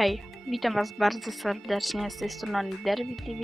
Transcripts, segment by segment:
Hej, witam Was bardzo serdecznie z tej strony Derby TV,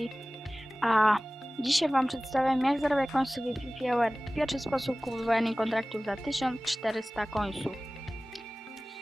a dzisiaj Wam przedstawiam jak zarabiać końców w FIFA Pierwszy sposób kupowania kontraktów za 1400 końców.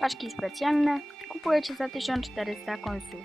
Paczki specjalne kupujecie za 1400 końców.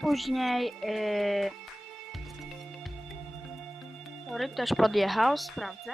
Później yy... Sorry, ktoś podjechał, sprawdzę.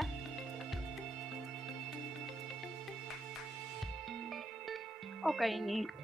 Ok,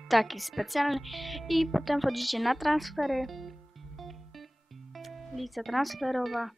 taki specjalny. I potem wchodzicie na transfery. Lista transferowa.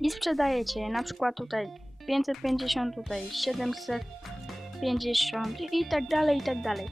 I sprzedajecie je. Na przykład tutaj 550, tutaj 750 i tak dalej, i tak dalej.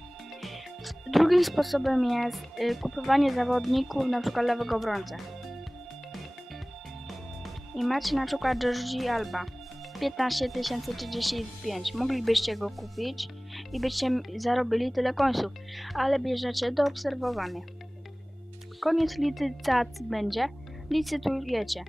Drugim sposobem jest y, kupowanie zawodników, na przykład lewego obrońcę. I macie na przykład Georgie Alba. 15 035. Moglibyście go kupić i byście zarobili tyle końców, ale bierzecie do obserwowania. Koniec licytacji będzie, licytujecie.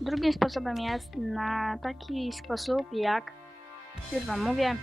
Drugim sposobem jest na taki sposób jak, już wam mówię,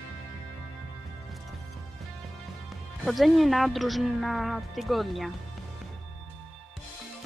wchodzenie na drużyna tygodnia.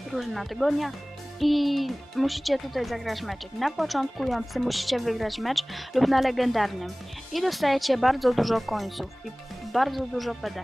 Drużyna tygodnia i musicie tutaj zagrać meczek. Na początkujący musicie wygrać mecz lub na legendarnym i dostajecie bardzo dużo końców i bardzo dużo PD.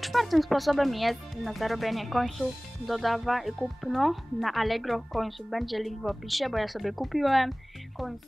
Czwartym sposobem jest na zarobienie końców dodawa i kupno na Allegro końców. Będzie link w opisie, bo ja sobie kupiłem końce.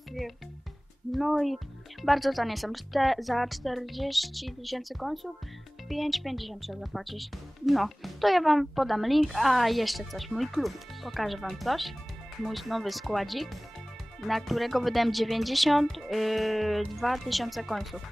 No i bardzo tanie są. Za 40 tysięcy końców 5,50 trzeba zapłacić. No, to ja wam podam link, a jeszcze coś, mój klub. Pokażę wam coś. Mój nowy składzik, na którego wydałem 92 yy, tysiące końców.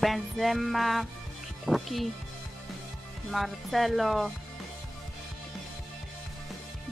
Benzema, Kuki, Marcelo.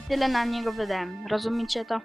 Tyle na niego wydałem. Rozumiecie to?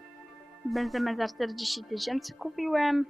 Benzema za 40 tysięcy kupiłem.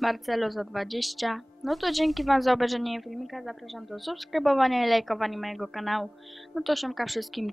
Marcelo za 20. No to dzięki Wam za obejrzenie filmika. Zapraszam do subskrybowania i lajkowania mojego kanału. No to szymka wszystkim.